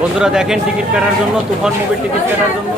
বন্ধুরা দেখেন টিকিট কাটার জন্য, তুফান মুভির টিকিট কাটার জন্য।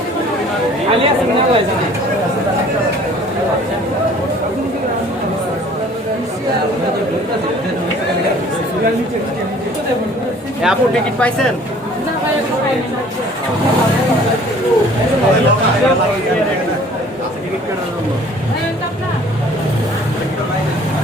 আপু, টিকিট পাইছেন?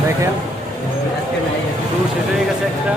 দেখেন। শুরু শেষ হয়ে গেছে একটা।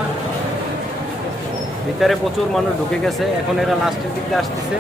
ভিতরে প্রচুর মানুষ ঢুকে গেছে। এখন এরা লাস্টের দিকে আসতেছে।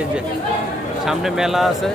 এই যে, সামনে মেলা আছে।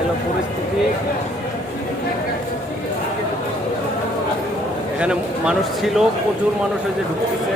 এলো পরিস্থিতি। এখানে মানুষ ছিল, প্রচুর মানুষ যে ঢুকতেছে।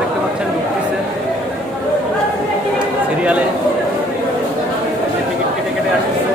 দেখতে পাচ্ছেন, ঢুকতেছে। সিরিয়ালে টিকিট কেটে কেটে আসতেছে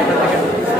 এখান থেকে ঢুকতেছে।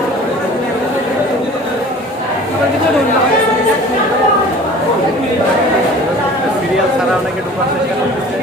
অনেকে ঢোকার চেষ্টা করতেছে।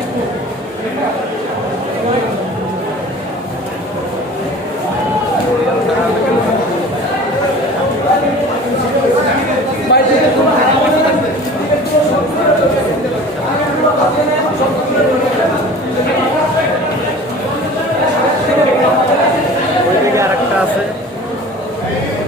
আছে।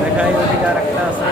দেখাই ওইদিকে আরেকটা আছে।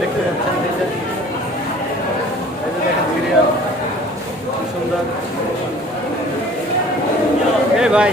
দেখতে পাচ্ছেন এই যে এই যে দেখেন সিরিয়াল এই ভাই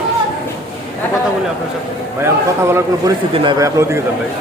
একটু কথা বলি আপনার সাথে। ভাই আমার কথা বলার কোনো পরিস্থিতি নাই ভাই আপনি ওদিকে যান ভাই।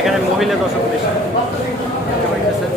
এখানে মহিলা দর্শক বেশি দেখতে পাইতেছেন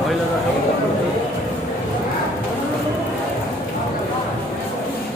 মহিলা দর্শক প্রচুর।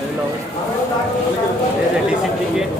এই হলো অবস্থা। এই যে ডিসির টিকিট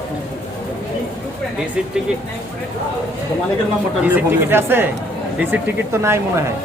ডিসির টিকিট মালিকের নম্বরটা ডিসির টিকিট আছে? ডিসির টিকিট তো নাই মনে হয়।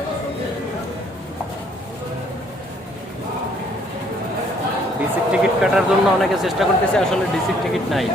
ডিসির টিকিট কাটার জন্য অনেকে চেষ্টা করতেছে আসলে ডিসির টিকিট নাই।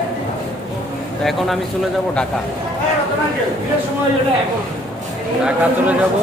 তো এখন আমি চলে যাব ঢাকা। ঢাকা চলে যাব।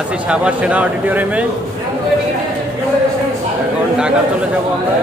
আছি সাভার সেনা অডিটোরিয়ামে। এখন ঢাকা চলে যাব আমরা।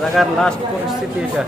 জায়গার লাস্ট পরিস্থিতি এটা।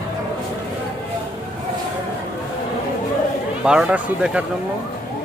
বারোটার শু দেখার জন্য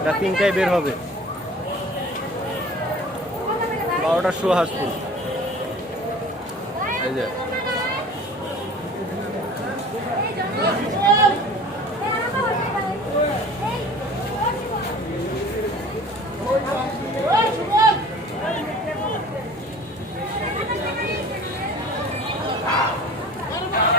এটা তিনটায় বের হবে। বারোটার শু হাসপুর এই যে।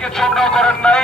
টিকিট সংগ্রহ করেন নাই,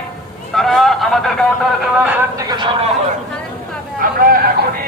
তারা আমাদের কাউন্টারে চলে আসেন টিকিট সংগ্রহ করেন। আমরা এখনই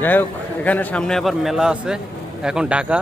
যাই হোক, এখানে সামনে আবার মেলা আছে। এখন ঢাকা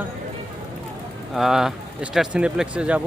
স্টার সিনেপ্লেক্সে যাব।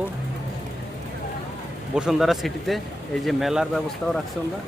বসুন্ধরা সিটিতে এই যে মেলার ব্যবস্থাও রাখছে আমরা।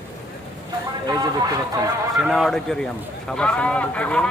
এই যে দেখতে পাচ্ছেন, সেনা অডিটোরিয়াম সাবার সেনা অডিটোরিয়াম।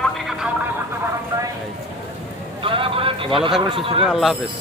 ভালো থাকবেন, সুস্থ থাকবেন, আল্লাহ হাফেজ।